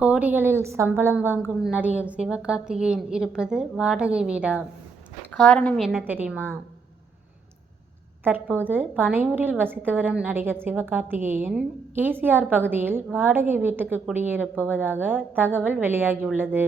கோடிகளில் சம்பளம் வாங்கும் நடிகர் சிவகார்த்திகேயன் இருப்பது வாடகை வீடா? காரணம் என்ன தெரியுமா? தற்போது பனையூரில் வசித்து வரும் நடிகர் சிவகார்த்திகேயன் ஈசிஆர் பகுதியில் வாடகை வீட்டுக்கு குடியேறப் போவதாக தகவல் வெளியாகியுள்ளது.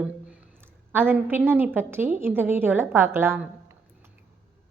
அதன் பின்னணி பற்றி இந்த வீடியோவில் பார்க்கலாம்.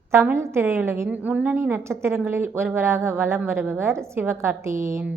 தமிழ் திரையுலகின் முன்னணி நட்சத்திரங்களில் ஒருவராக வலம் வருபவர் சிவகார்த்திகேயன்.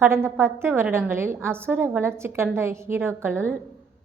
கடந்த பத்து வருடங்களில் அசுர வளர்ச்சி கண்ட ஹீரோக்களுள்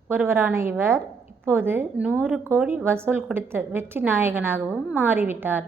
ஒருவரான இவர் இப்போது நூறு கோடி வசூல் கொடுத்த வெற்றி நாயகனாகவும் மாறிவிட்டார்.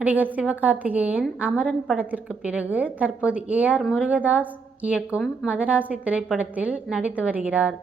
நடிகர் சிவகார்த்திகேயன் அமரன் படத்திற்கு பிறகு தற்போது ஏ ஆர் முருகதாஸ் இயக்கும் மதராசி திரைப்படத்தில் நடித்து வருகிறார்.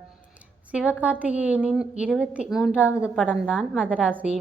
சிவகார்த்திகேயனின் இருபத்தி மூன்றாவது படம்தான் மதராசி.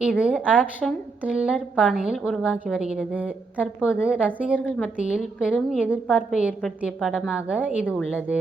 இது ஆக்ஷன் த்ரில்லர் பாணியில் உருவாகி வருகிறது. தற்போது ரசிகர்கள் மத்தியில் பெரும் எதிர்பார்ப்பை ஏற்படுத்திய படமாக இது உள்ளது.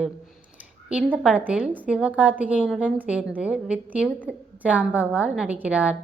இந்த படத்தில் சிவகார்த்திகேயனுடன் சேர்ந்து வித்யுத் ஜாம்பவால் நடிக்கிறார்.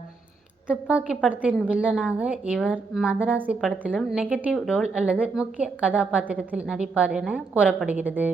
துப்பாக்கி படத்தின் வில்லனாக இவர் மதராசி படத்திலும் நெகட்டிவ் ரோல் அல்லது முக்கிய கதாபாத்திரத்தில் நடிப்பார் என கூறப்படுகிறது.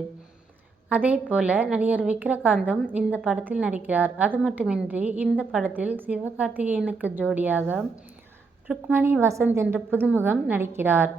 அதே போல நடிகர் விக்ரகாந்தும் இந்த படத்தில் நடிக்கிறார். அது மட்டுமின்றி இந்த படத்தில் சிவகார்த்திகேயனுக்கு ஜோடியாக ருக்மணி வசந்த் என்ற புதுமுகம் நடிக்கிறார்.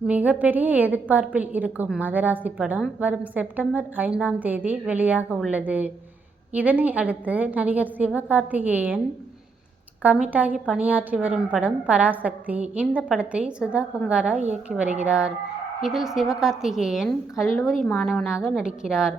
மிகப்பெரிய எதிர்பார்ப்பில் இருக்கும் மதராசி படம் வரும் செப்டம்பர் ஐந்தாம் தேதி வெளியாக உள்ளது. இதனை அடுத்து நடிகர் சிவகார்த்திகேயன் கமிட்டாகி பணியாற்றி வரும் படம் பராசக்தி. இந்த படத்தை சுதா கங்காரா இயக்கி வருகிறார். இதில் சிவகார்த்திகேயன் கல்லூரி மாணவனாக நடிக்கிறார்.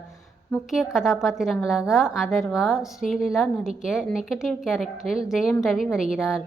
முக்கிய கதாபாத்திரங்களாக அதர்வா ஸ்ரீலீலா நடிக்க நெகட்டிவ் கேரக்டரில் ஜெயம் ரவி வருகிறார்.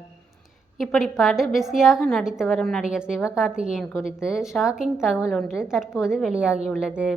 இப்படி படு பிஸியாக நடித்து வரும் நடிகர் சிவகார்த்திகேயன் குறித்து ஷாக்கிங் தகவல் ஒன்று தற்போது வெளியாகியுள்ளது.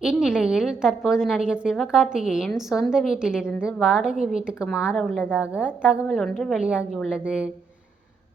இந்நிலையில் தற்போது நடிகர் சிவகார்த்திகேயன் சொந்த வீட்டிலிருந்து வாடகை வீட்டுக்கு மாற உள்ளதாக தகவல் ஒன்று வெளியாகியுள்ளது.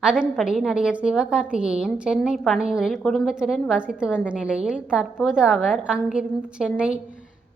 அதன்படி நடிகர் சிவகார்த்திகேயன் சென்னை பனையூரில் குடும்பத்துடன் வசித்து வந்த நிலையில் தற்போது அவர் அங்கிருந்து சென்னை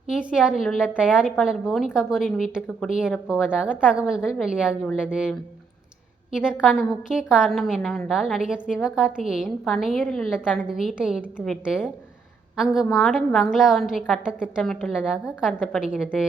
ஈசிஆரில் உள்ள தயாரிப்பாளர் போனி கபூரின் வீட்டுக்கு குடியேறப் போவதாக தகவல்கள் வெளியாகியுள்ளது. இதற்கான முக்கிய காரணம் என்னவென்றால் நடிகர் சிவகார்த்திகேயன் பனையூரில் உள்ள தனது வீட்டை இடித்துவிட்டு அங்கு மாடர்ன் பங்களா ஒன்றை கட்ட திட்டமிட்டுள்ளதாக கருதப்படுகிறது.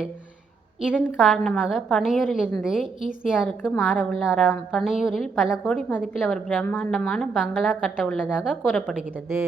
இதன் காரணமாக பனையூரிலிருந்து ஈசிஆருக்கு மாற உள்ளாராம். பனையூரில் பல கோடி மதிப்பில் அவர் பிரம்மாண்டமான பங்களா கட்ட உள்ளதாக கூறப்படுகிறது.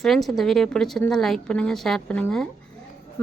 ஃப்ரெண்ட்ஸ் இந்த வீடியோ பிடிச்சிருந்தால் லைக் பண்ணுங்கள் ஷேர் பண்ணுங்கள்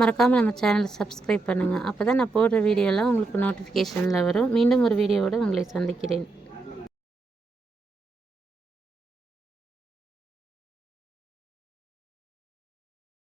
மறக்காமல் நம்ம சேனலை சப்ஸ்கிரைப் பண்ணுங்கள் அப்போ தான் நான் போடுற வீடியோலாம் உங்களுக்கு நோட்டிஃபிகேஷனில் வரும். மீண்டும் ஒரு வீடியோவோடு உங்களை சந்திக்கிறேன்.